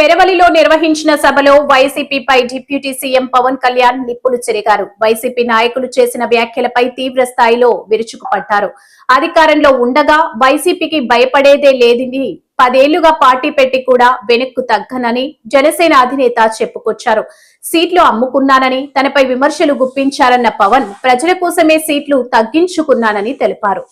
పెరవలిలో నిర్వహించిన సభలో వైసీపీపై డిప్యూటీ సీఎం పవన్ కళ్యాణ్ నిప్పులు చెరిగారు. వైసీపీ నాయకులు చేసిన వ్యాఖ్యలపై తీవ్ర స్థాయిలో విరుచుకుపడ్డారు. అధికారంలో ఉండగా వైసీపీకి భయపడేదే లేదని పదేళ్ళుగా పార్టీ పెట్టి కూడా వెనక్కు తగ్గనని జనసేన అధినేత చెప్పుకొచ్చారు. సీట్లు అమ్ముకున్నానని తనపై విమర్శలు గుప్పించారన్న పవన్ ప్రజల కోసమే సీట్లు తగ్గించుకున్నానని తెలిపారు.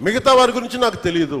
మిగతా వారి గురించి నాకు తెలియదు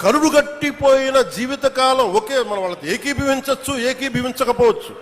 కరుడుగట్టిపోయిన జీవితకాలం ఒకే మనం వాళ్ళకి ఏకీభవించవచ్చు ఏకీభవించకపోవచ్చు.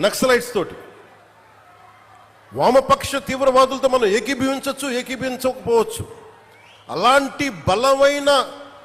నక్సలైట్స్ తోటి. వామపక్ష తీవ్రవాదులతో మనం ఏకీభవించవచ్చు ఏకీభవించకపోవచ్చు. అలాంటి బలమైన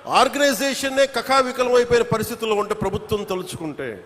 ఆర్గనైజేషన్నే కకావికలం అయిపోయిన పరిస్థితుల్లో ఉంటే ప్రభుత్వం తలుచుకుంటే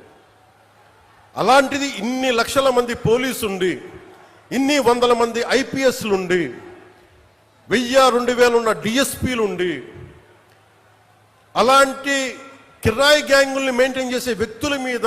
అలాంటిది ఇన్ని లక్షల మంది పోలీసుండి ఇన్ని వందల మంది ఐపీఎస్లుండి వెయ్యి రెండు వేలు ఉన్న అలాంటి కిరాయి గ్యాంగుల్ని మెయింటైన్ చేసే వ్యక్తుల మీద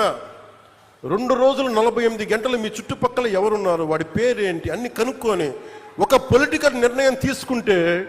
రెండు రోజులు నలభై ఎనిమిది గంటలు మీ చుట్టుపక్కల ఎవరున్నారు? వాడి పేరేంటి? అన్ని కనుక్కొని ఒక పొలిటికల్ నిర్ణయం తీసుకుంటే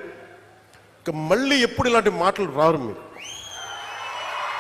ఇక మళ్ళీ ఎప్పుడు ఇలాంటి మాటలు రారు మీరు.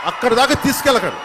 అక్కడ దాకా తీసుకెళ్ళకండి.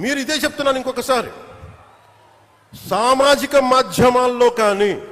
మీరు ఇదే చెప్తున్నాను ఇంకొకసారి. సామాజిక మాధ్యమాల్లో కానీ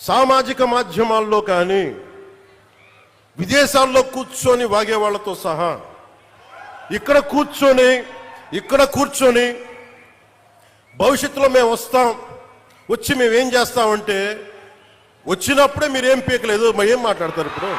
సామాజిక మాధ్యమాల్లో కానీ విదేశాల్లో కూర్చొని వాగే వాళ్ళతో సహా ఇక్కడ కూర్చొని ఇక్కడ కూర్చొని భవిష్యత్తులో మేము వస్తాం వచ్చి మేమేం చేస్తామంటే వచ్చినప్పుడే మీరు ఏం పీకలేదు ఏం మాట్లాడతారు ఇప్పుడు?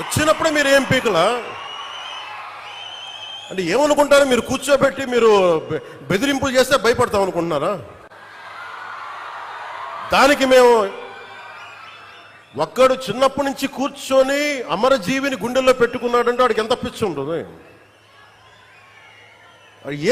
వచ్చినప్పుడే మీరు ఏం పీకలా? అంటే ఏమనుకుంటారు? మీరు కూర్చోబెట్టి మీరు బె- బెదిరింపులు చేస్తే భయపడతాం అనుకుంటున్నారా? దానికి మేము ఒక్కడు చిన్నప్పటి నుంచి కూర్చొని అమరజీవిని గుండెల్లో పెట్టుకున్నాడంటే వాడికి ఎంత పిచ్చి ఉంటుంది?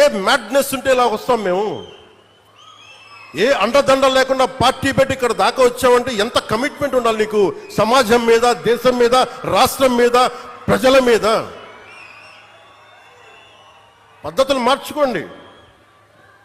ఏ మ్యాడ్నెస్ ఉంటే ఇలా వస్తాం మేము? ఏ అండదండలు లేకుండా పార్టీ పెట్టి ఇక్కడ దాకా వచ్చామంటే ఎంత కమిట్మెంట్ ఉండాలి నీకు? సమాజం మీద దేశం మీద రాష్ట్రం మీద ప్రజల మీద? పద్ధతులు మార్చుకోండి.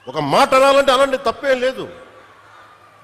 ఒక మాట అనాలంటే అలాంటి తప్పేం లేదు.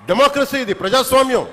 డెమోక్రసీ ఇది ప్రజాస్వామ్యం.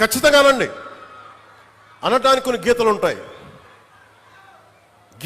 ఖచ్చితంగా అనండి. అనటానికి కొన్ని గీతలు ఉంటాయి.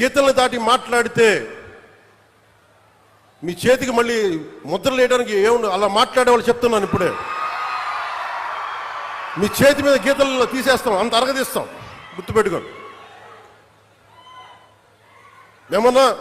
గీతల్ని దాటి మాట్లాడితే మీ చేతికి మళ్ళీ ముద్ర లేయడానికి ఏముంది అలా మాట్లాడేవాళ్ళు చెప్తున్నాను ఇప్పుడే. మీ చేతి మీద గీతలు తీసేస్తాం అంత అరగదీస్తాం. గుర్తుపెట్టుకోండి. మేమన్నా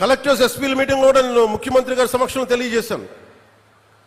కలెక్టర్స్ ఎస్పీల మీటింగ్ కూడా నేను ముఖ్యమంత్రి గారి సమక్షంలో తెలియజేశాను.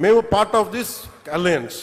మేము పార్ట్ ఆఫ్ దిస్ అలయన్స్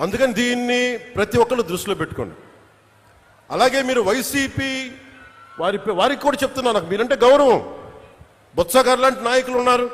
అందుకని దీన్ని ప్రతి ఒక్కరు దృష్టిలో పెట్టుకోండి. అలాగే మీరు వైసీపీ వారి వారికి కూడా చెప్తున్నా నాకు. మీరంటే గౌరవం. బొత్స గారు లాంటి నాయకులు ఉన్నారు.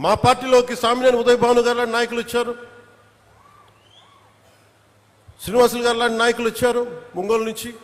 మా పార్టీలోకి సామినేని ఉదయ్ భాను గారు లాంటి నాయకులు వచ్చారు. శ్రీనివాసులు గారు లాంటి నాయకులు వచ్చారు ముంగోలు నుంచి.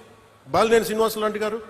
బాలినేని శ్రీనివాసులు లాంటి గారు.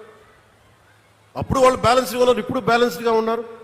అప్పుడు వాళ్ళు బ్యాలెన్స్డ్గా ఉన్నారు ఇప్పుడు బ్యాలెన్స్డ్గా ఉన్నారు.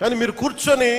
కానీ మీరు కూర్చొని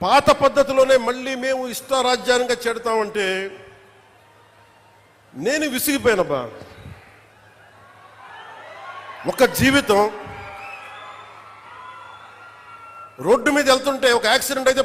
పాత పద్ధతిలోనే మళ్ళీ మేము ఇష్టారాజ్యాంగంగా చెడతామంటే నేను విసిగిపోయానబ్బా ఒక జీవితం రోడ్డు మీద వెళ్తుంటే ఒక యాక్సిడెంట్ అయితే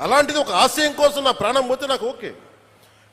అలాంటిది ఒక ఆశయం కోసం నా ప్రాణం పోతే నాకు ఓకే.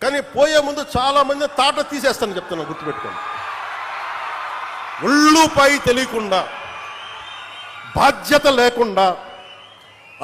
కానీ పోయే ముందు చాలా మంది తాట తీసేస్తాను చెప్తున్నాను గుర్తుపెట్టుకోండి. ఒళ్ళుపై తెలియకుండా బాధ్యత లేకుండా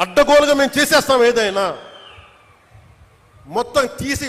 అడ్డగోలుగా మేము చేసేస్తాం ఏదైనా మొత్తం తీసి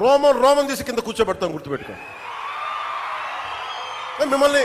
రోమం రోమం తీసి కింద కూర్చోబెడతాం గుర్తుపెట్టుకోండి. మిమ్మల్ని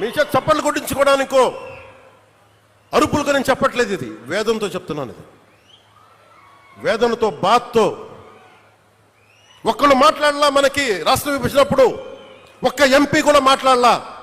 మీ చేత చప్పట్లు కొట్టించుకోవడానికో అరుపులుగా నేను చెప్పట్లేదు ఇది. వేదంతో చెప్తున్నాను ఇది. వేదనతో బాత్తో ఒక్కళ్ళు మాట్లాడలా మనకి? రాష్ట్ర విభజనప్పుడు ఒక్క ఎంపీ కూడా మాట్లాడలా?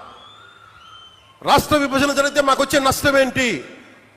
రాష్ట్ర విభజన జరిగితే మాకు వచ్చే నష్టం ఏంటి?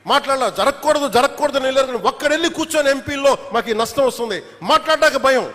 మాట్లాడలా? జరగకూడదు జరగకూడదు అని ఒక్కడెళ్ళి కూర్చొని ఎంపీల్లో మాకు ఈ నష్టం వస్తుంది. మాట్లాడడానికి భయం.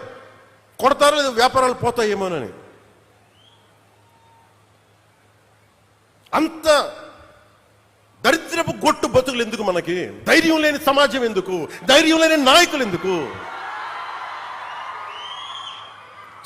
కొడతారో లేదు వ్యాపారాలు పోతాయేమోనని. అంత దరిద్రపు గొట్టు బతుకులు ఎందుకు మనకి? ధైర్యం లేని సమాజం ఎందుకు? ధైర్యం లేని నాయకులు ఎందుకు?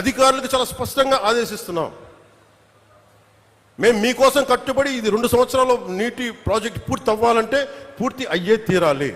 అధికారులకు చాలా స్పష్టంగా ఆదేశిస్తున్నాం. మేము మీకోసం కట్టుబడి ఇది రెండు సంవత్సరాలు నీటి ప్రాజెక్ట్ పూర్తి అవ్వాలంటే పూర్తి అయ్యే తీరాలి.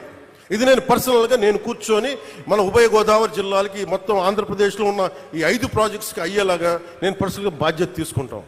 ఇది నేను పర్సనల్గా నేను కూర్చొని మన ఉభయ గోదావరి జిల్లాలకి మొత్తం ఆంధ్రప్రదేశ్లో ఉన్న ఈ ఐదు ప్రాజెక్ట్స్కి అయ్యేలాగా నేను పర్సనల్గా బాధ్యత తీసుకుంటాం.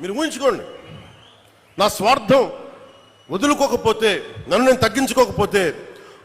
మీరు ఊహించుకోండి. నా స్వార్థం వదులుకోకపోతే నన్ను నేను తగ్గించుకోకపోతే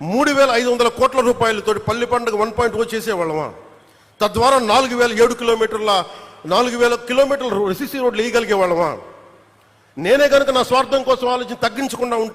మూడు వేల ఐదు వందల కోట్ల రూపాయలతో పల్లి పండుగ వన్ పాయింట్ ఓ చేసేవాళ్ళమా? తద్వారా నాలుగు వేల ఏడు కిలోమీటర్ల నాలుగు వేల కిలోమీటర్ల సిసి రోడ్లు వేయగలిగే వాళ్ళమా నేనే కనుక నా స్వార్థం కోసం ఆలోచన తగ్గించకుండా ఉంటే